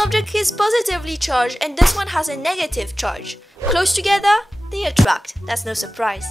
Object is positively charged and this one has a negative charge. Close together, they attract. That's no surprise.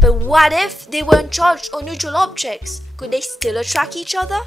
But what if they weren't charged or neutral objects? Could they still attract each other?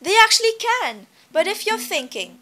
They actually can. But if you're thinking,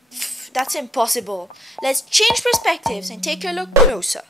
that's impossible, let's change perspectives and take a look closer.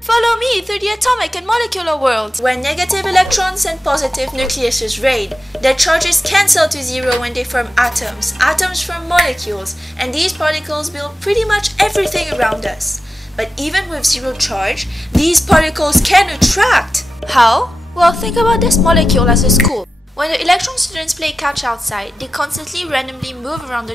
Follow me through the atomic and molecular worlds, where negative electrons and positive nucleuses raid. Their charges cancel to zero when they form atoms, atoms form molecules, and these particles build pretty much everything around us. But even with zero charge, these particles can attract. How? Well, think about this molecule as a school. When the electron students play catch outside, they constantly randomly move around the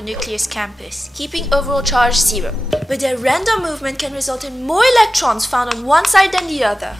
nucleus campus, keeping overall charge zero. But their random movement can result in more electrons found on one side than the other.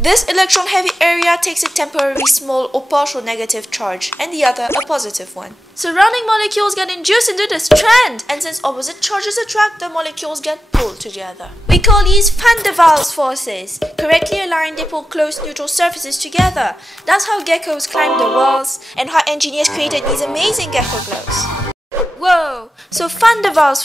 This electron-heavy area takes a temporary small or partial negative charge, and the other a positive one. Surrounding molecules get induced into this trend, and since opposite charges attract, the molecules get pulled together. We call these van der Waals forces. Correctly aligned, they pull close neutral surfaces together. That's how geckos climb the walls, and how engineers created these amazing gecko gloves. Whoa! So van der Waals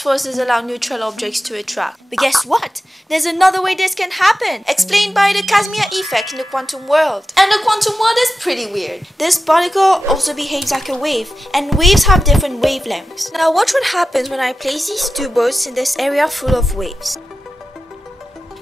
forces allow neutral objects to attract. But guess what? There's another way this can happen, explained by the Casimir effect in the quantum world. And the quantum world is pretty weird. This particle also behaves like a wave, and waves have different wavelengths. Now watch what happens when I place these two boats in this area full of waves.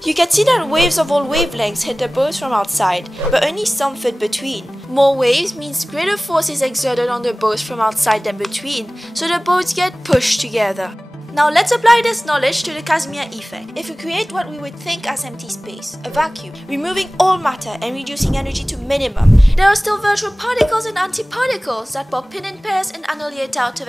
You can see that waves of all wavelengths hit the boats from outside, but only some fit between. More waves means greater force is exerted on the boats from outside than between, so the boats get pushed together. Now let's apply this knowledge to the Casimir effect. If we create what we would think as empty space, a vacuum, removing all matter and reducing energy to minimum, there are still virtual particles and antiparticles that pop in in pairs and annihilate out of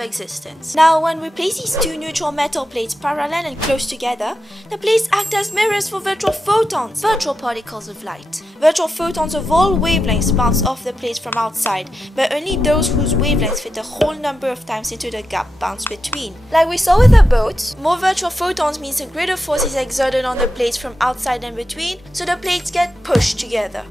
existence. Now when we place these two neutral metal plates parallel and close together, the plates act as mirrors for virtual photons, virtual particles of light. Virtual photons of all wavelengths bounce off the plates from outside, but only those whose wavelengths fit a whole number of times into the gap bounce between. Like we saw with the boat, more virtual photons means a greater force is exerted on the plates from outside and between, so the plates get pushed together.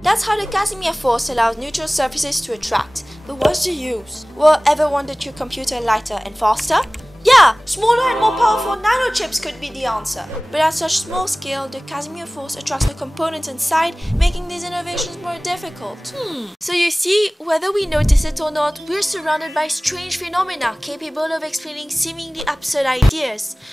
That's how the Casimir force allows neutral surfaces to attract. But what's the use? Well, ever wanted your computer lighter and faster? Yeah, smaller and more powerful nanochips could be the answer. But at such small scale, the Casimir force attracts the components inside, making these innovations more difficult. Hmm. So you see, whether we notice it or not, we're surrounded by strange phenomena capable of explaining seemingly absurd ideas.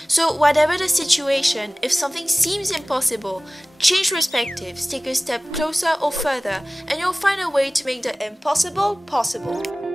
So whatever the situation, if something seems impossible, change perspectives, take a step closer or further, and you'll find a way to make the impossible possible.